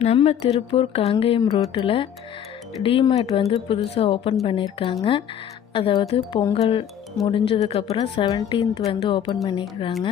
நம்ம திருப்பூர் காங்கேயம் ரோட்டில் டிமார்ட் வந்து புதுசாக ஓப்பன் பண்ணியிருக்காங்க. அதாவது பொங்கல் முடிஞ்சதுக்கப்புறம் செவன்டீன்த் வந்து ஓப்பன் பண்ணிக்கிறாங்க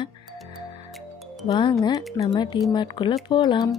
வாங்க நம்ம டிமார்ட்குள்ளே போகலாம்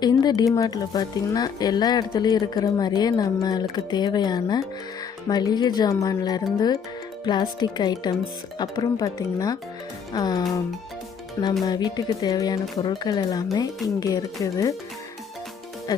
இந்த டிமார்ட்டில் பார்த்திங்கன்னா எல்லா இடத்துலையும் இருக்கிற மாதிரியே நம்மளுக்கு தேவையான மளிகை ஜாமான்லேருந்து பிளாஸ்டிக் ஐட்டம்ஸ் அப்புறம் பார்த்திங்கன்னா நம்ம வீட்டுக்கு தேவையான பொருட்கள் எல்லாமே இங்கே இருக்குது.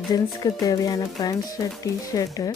ஜென்ஸுக்கு தேவையான pant shirt T shirt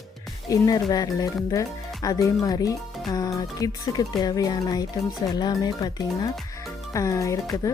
inner வேர்லேருந்து அதே மாதிரி கிட்ஸுக்கு தேவையான ஐட்டம்ஸ் எல்லாமே பார்த்திங்கன்னா இருக்குது.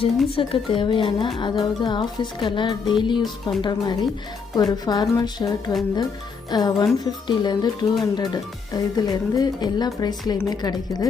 ஜென்ஸுக்கு தேவையான அதாவது ஆஃபீஸ்க்கெல்லாம் டெய்லி யூஸ் பண்ணுற மாதிரி ஒரு ஃபார்மல் ஷர்ட் வந்து ஒன் ஃபிஃப்டிலேருந்து டூ ஹண்ட்ரட் இதுலேருந்து எல்லா ப்ரைஸ்லேயுமே கிடைக்குது.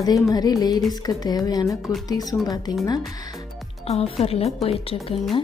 அதே மாதிரி லேடிஸ்க்கு தேவையான குர்த்திஸும் பார்த்திங்கன்னா ஆஃபரில் போயிட்டுருக்குங்க.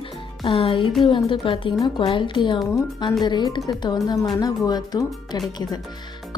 இது வந்து பார்த்திங்கன்னா குவாலிட்டியாகவும் அந்த ரேட்டுக்கு தகுந்தமான ஒர்த்தும் கிடைக்கிது.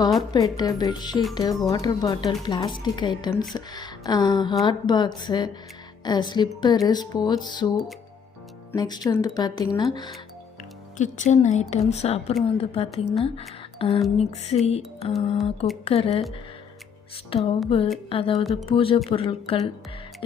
Carpet bedsheet water bottle plastic items hot box slipper sports shoe next வந்து பார்த்திங்கன்னா கிச்சன் ஐட்டம்ஸ் அப்புறம் வந்து பார்த்திங்கன்னா மிக்ஸி குக்கரு ஸ்டவ்வு அதாவது பூஜை பொருட்கள்.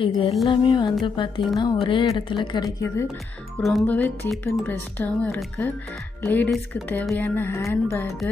இது எல்லாமே வந்து பார்த்திங்கன்னா ஒரே இடத்துல கிடைக்கிது. ரொம்பவே சீப் அண்ட் பெஸ்ட்டாகவும் இருக்குது லேடிஸ்க்கு தேவையான ஹேண்ட்பேக்கு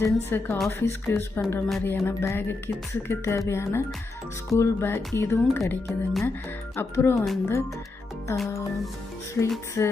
ஜென்ஸுக்கு ஆஃபீஸ்க்கு யூஸ் பண்ணுற மாதிரியான பேகு கிட்ஸுக்கு தேவையான ஸ்கூல் பேக் இதுவும் கிடைக்குதுங்க. அப்புறம் வந்து ஸ்வீட்ஸு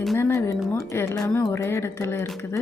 என்னென்ன வேணுமோ எல்லாமே ஒரே இடத்துல இருக்குது.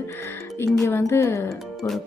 இங்கே வந்து ஒரு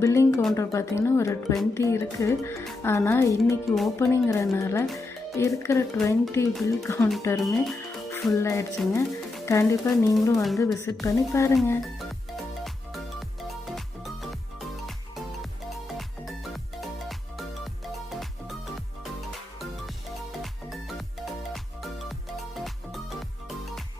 பில்லிங் கவுண்டர் பார்த்திங்கன்னா ஒரு டுவெண்ட்டி இருக்குது ஆனால் இன்றைக்கி ஓப்பனிங்கிறனால இருக்கிற டுவெண்ட்டி பில் கவுண்டருமே ஃபுல் கண்டிப்பாக நீங்களும் வந்து விசிட் பண்ணி பாருங்கள்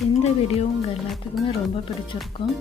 இந்த வீடியோ உங்கள் எல்லாத்துக்குமே ரொம்ப பிடிச்சிருக்கும்.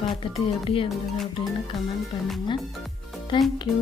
பார்த்துட்டு எப்படி இருந்தது அப்படின்னு கமெண்ட் பண்ணுங்கள் தேங்க்யூ